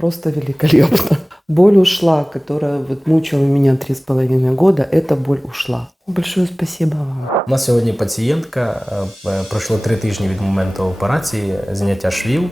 просто великолепно. Боль ушла, которая вот мучила меня три с половиной года, эта боль ушла. Большое спасибо вам. У нас сьогодні пацієнтка е, пройшло три тижні від моменту операції, зняття швів.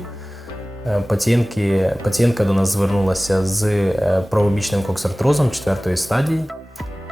Е, Пацієнтки, пацієнтка до нас звернулася з е, правобічним коксартрозом четвертої стадії.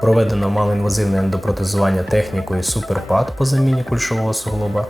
Проведено малоінвазивне ендопротезування технікою суперпад по заміні кульшового суглоба.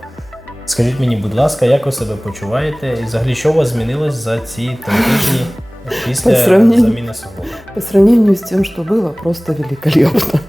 Скажіть мені, будь ласка, як ви себе почуваєте? І взагалі, що у вас змінилось за ці три тижні По після сравнению- заміни суглоба? По сравнению с тем, что было, просто великолепно.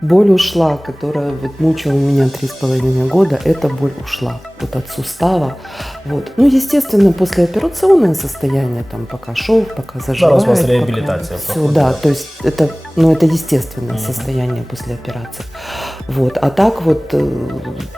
Боль ушла, которая вот мучила меня три с половиной года, эта боль ушла вот от сустава. Вот. Ну, естественно, послеоперационное состояние, там, пока шов, пока заживает. вас пока- реабилитация Все, проходит, да, да. то есть это, ну, это естественное Мгм. состояние после операции. Вот. А так вот, э,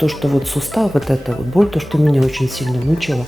то, что вот сустав, вот эта вот боль, то, что меня очень сильно мучило,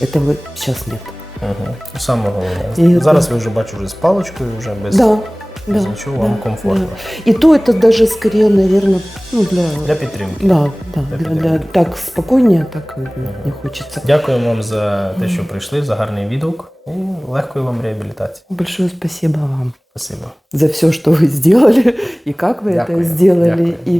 этого сейчас нет. Угу. Саме головне. І Зараз ви вже бачу вже з паличкою, вже без, Да, да, нічого, да, вам комфортно. да. И то это даже скорее, наверное, ну, для... Для підтримки. Да, да, Для для, підтримки. для, так спокойнее, так э, не хочется. Дякую вам за те, що прийшли, за гарний відгук і легкої вам реабілітації. Большое спасибо вам Спасибо. за все, что вы сделали, и как вы Дякую, это сделали, дякую. и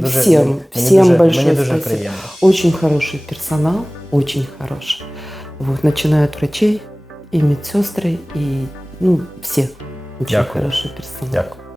Дуже- всем, мені всем дуже- большое мені дуже спасибо. приємно. Очень хороший персонал, очень хороший. Вот, начиная от врачей и медсестры, и ну, все. Очень Дякую. хороший. Дякую.